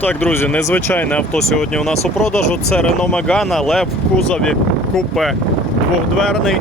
Так, друзі, незвичайне авто сьогодні у нас у продажу. Це Renault Megane, але в кузові купе. Двохдверний.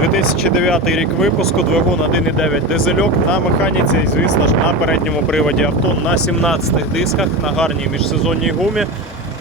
2009 рік випуску, двигун 1,9 дизельок на механіці і, звісно ж, на передньому приводі авто на 17 дисках на гарній міжсезонній гумі.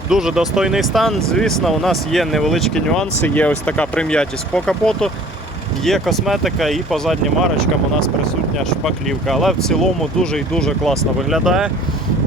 Дуже достойний стан. Звісно, у нас є невеличкі нюанси, є ось така прим'ятість по капоту, є косметика і по заднім арочкам у нас присутня шпаклівка. Але в цілому дуже і дуже класно виглядає.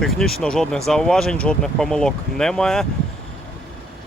Технічно жодних зауважень, жодних помилок немає.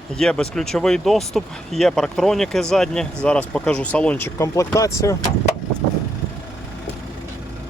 Є безключовий доступ, є парктроніки задні. Зараз покажу салончик комплектацію.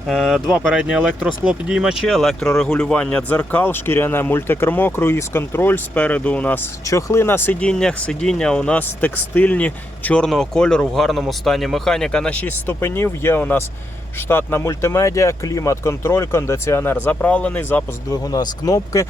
Е, Два передні електросклопідіймачі, електрорегулювання дзеркал, шкіряне мультикермо, круїз-контроль. Спереду у нас чохли на сидіннях. Сидіння у нас текстильні чорного кольору в гарному стані. Механіка на 6 ступенів. Є у нас штатна мультимедіа, клімат-контроль, кондиціонер заправлений, запуск двигуна з кнопки.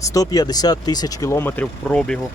150 тисяч кілометрів пробігу.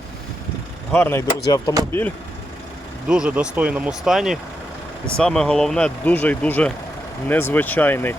Гарний, друзі, автомобіль. В дуже достойному стані. І саме головне, дуже і дуже незвичайний.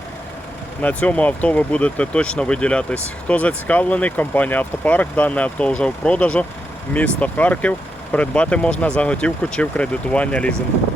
На цьому авто ви будете точно виділятись. Хто зацікавлений, компанія Автопарк, дане авто вже в продажу, місто Харків. Придбати можна за готівку чи в кредитування лізинг.